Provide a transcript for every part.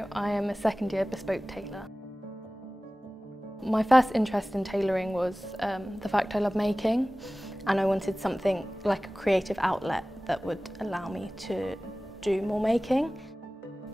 a second year bespoke tailor. My first interest in tailoring was um, the fact I love making and I wanted something like a creative outlet that would allow me to do more making.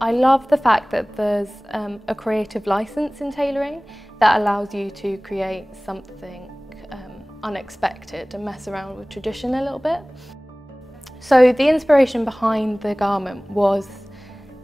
I love the fact that there's um, a creative license in tailoring that allows you to create something um, unexpected and mess around with tradition a little bit. So the inspiration behind the garment was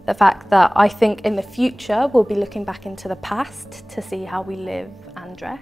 the fact that I think in the future we'll be looking back into the past to see how we live and dress.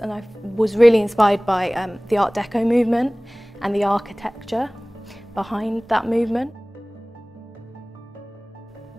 And I was really inspired by um, the Art Deco movement and the architecture behind that movement.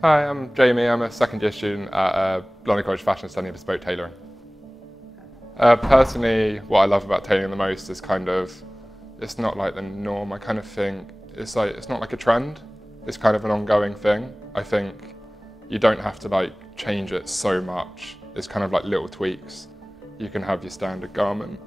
Hi, I'm Jamie. I'm a second year student at uh, London College of Fashion studying bespoke tailoring. Uh, personally, what I love about tailoring the most is kind of, it's not like the norm. I kind of think it's like, it's not like a trend it's kind of an ongoing thing. I think you don't have to like change it so much. It's kind of like little tweaks. You can have your standard garment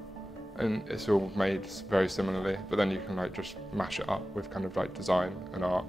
and it's all made very similarly, but then you can like just mash it up with kind of like design and art.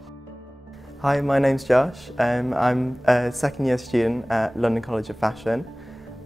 Hi, my name's Josh. Um, I'm a second year student at London College of Fashion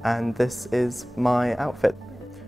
and this is my outfit.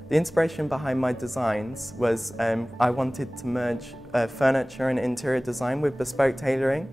The inspiration behind my designs was um, I wanted to merge uh, furniture and interior design with bespoke tailoring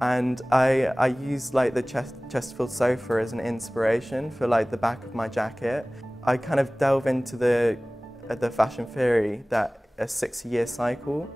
and I, I used like the Chest Chesterfield sofa as an inspiration for like the back of my jacket. I kind of delve into the, uh, the fashion theory that a 60 year cycle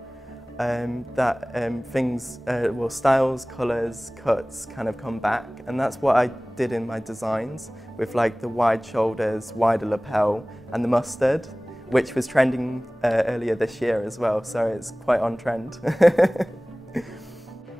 um, that um, things, uh, well, styles, colours, cuts kind of come back. And that's what I did in my designs with like the wide shoulders, wider lapel and the mustard, which was trending uh, earlier this year as well. So it's quite on trend.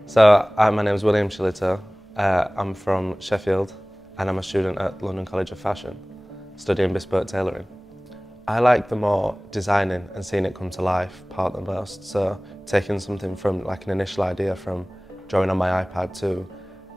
so uh, my name is William Chilito. Uh, I'm from Sheffield and I'm a student at London College of Fashion, studying bespoke tailoring. I like the more designing and seeing it come to life part the most. So taking something from like an initial idea from drawing on my iPad to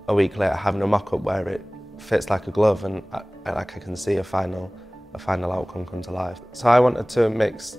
a week later having a mock-up where it fits like a glove and I, like I can see a final, a final outcome come to life. So I wanted to mix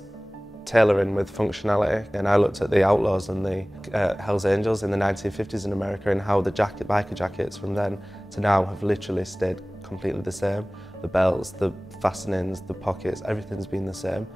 tailoring with functionality and I looked at the Outlaws and the uh, Hells Angels in the 1950s in America and how the jacket, biker jackets from then to now have literally stayed completely the same. The belts, the fastenings, the pockets, everything's been the same.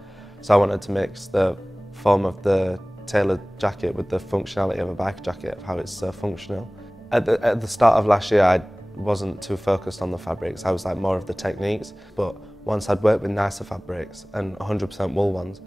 So I wanted to mix the form of the tailored jacket with the functionality of a biker jacket, of how it's so functional. At the, at the start of last year, I wasn't too focused on the fabrics. I was like more of the techniques. But once I'd worked with nicer fabrics and 100% wool ones,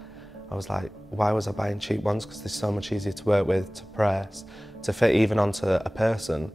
I was like, why was I buying cheap ones? Because they're so much easier to work with, to press, to fit even onto a person.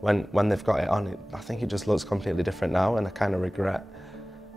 When, when they've got it on, it, I think it just looks completely different now and I kind of regret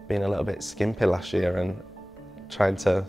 being a little bit skimpy last year and trying to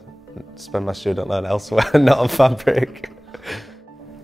spend my student loan elsewhere, not on fabric.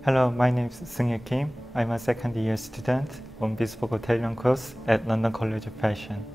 Hello, my name is Seungye Kim. I'm a second year student on bespoke tailoring course at London College of Fashion.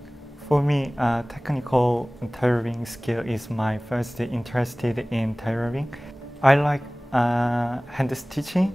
For me, uh, technical tailoring skill is my first interested in tailoring. I like uh, hand stitching.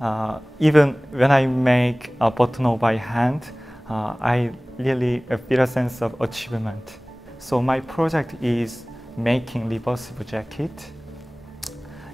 Uh, even when I make a buttonhole by hand, uh, I really feel a sense of achievement. So my project is making reversible jacket.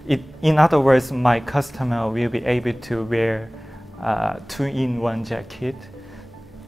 It, in other words, my customer will be able to wear uh, two-in-one jacket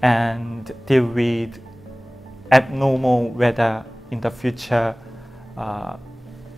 and deal with abnormal weather in the future uh,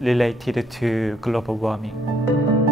related to global warming.